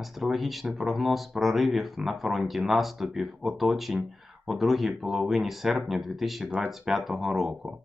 Астрологічний прогноз проривів на фронті наступів, оточень у другій половині серпня 2025 року.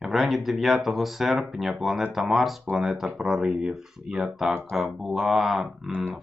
В районі 9 серпня планета Марс, планета проривів і атака, була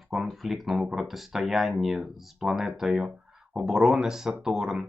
в конфліктному протистоянні з планетою оборони Сатурн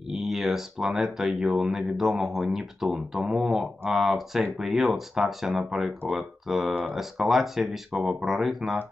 і з планетою невідомого Нептун. Тому в цей період стався, наприклад, е, ескалація військова проривна,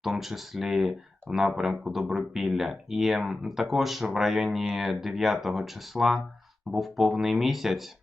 в тому числі в напрямку Добропілля. І також в районі 9 числа був повний місяць.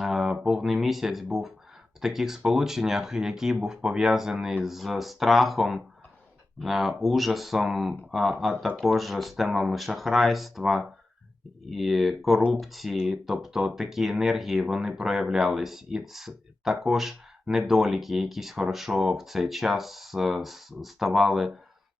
Е, Повний місяць був в таких сполученнях, який був пов'язаний з страхом, е, ужасом, а, також з темами шахрайства і корупції. Тобто такі енергії вони проявлялись. І ц- також недоліки, якісь хорошо в цей час е, ставали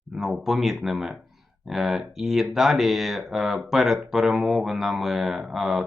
ну, помітними. Е, І далі е, перед перемовинами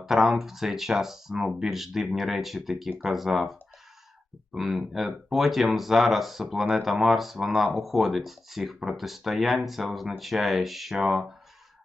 Трамп в цей час ну, більш дивні речі такі казав. Потім зараз планета Марс вона уходить з цих протистоянь. Це означає, що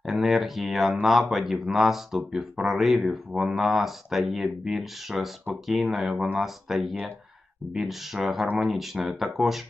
енергія нападів, наступів, проривів вона стає більш спокійною, вона стає більш гармонічною. Також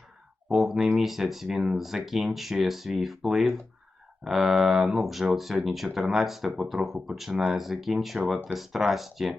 повний місяць він закінчує свій вплив. Е, ну, вже от сьогодні 14, потроху починає закінчувати. Страсті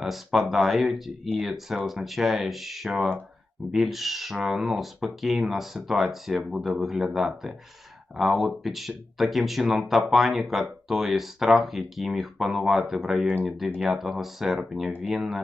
е, спадають, і це означає, що більш е, ну, спокійна ситуація буде виглядати. А от під таким чином та паніка, той страх, який міг панувати в районі 9 серпня, він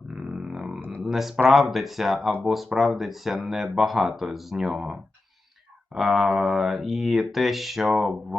не справдиться або справдиться небагато з нього. І те, що в,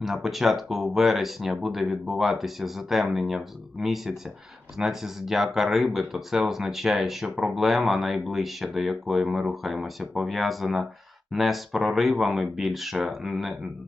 на початку вересня буде відбуватися затемнення місяця в знаці зодіака Риби, то це означає, що проблема найближча, до якої ми рухаємося, пов'язана не з проривами більше,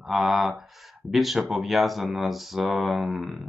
а більше пов'язана з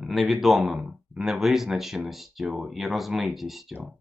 невідомим, невизначеністю і розмитістю.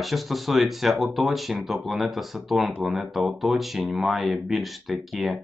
Що стосується оточень, то планета Сатурн, планета оточень, має більш такі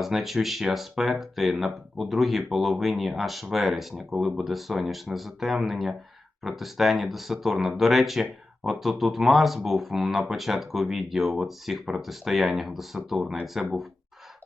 значущі аспекти у другій половині аж вересня, коли буде сонячне затемнення, протистояння до Сатурна. До речі, от тут, Марс був на початку відео в цих протистояннях до Сатурна, і це був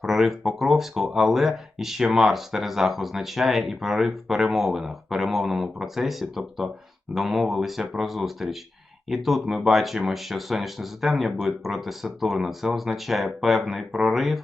прорив Покровську, але іще Марс в Терезах означає і прорив в перемовинах, в перемовному процесі, тобто домовилися про зустріч. І тут ми бачимо, що сонячне затемнення буде проти Сатурна. Це означає певний прорив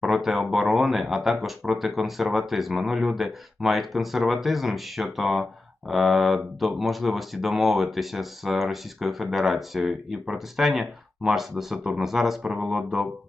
проти оборони, а також проти консерватизму. Ну, люди мають консерватизм щодо е, до можливості домовитися з Російською Федерацією. І протистояння Марса до Сатурна зараз привело до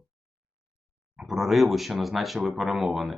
прориву, що назначили перемовини.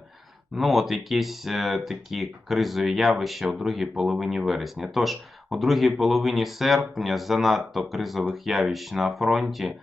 Ну, от якісь е, такі кризові явища у другій половині вересня. Тож, у другій половині серпня занадто кризових явищ на фронті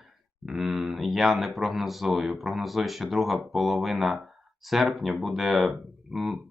я не прогнозую. Прогнозую, що друга половина серпня буде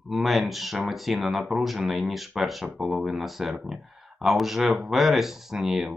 менш емоційно напруженою, ніж перша половина серпня. А вже в вересні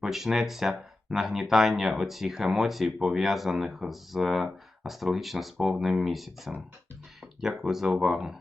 почнеться нагнітання оцих емоцій, пов'язаних з астрологічно з повним місяцем. Дякую за увагу.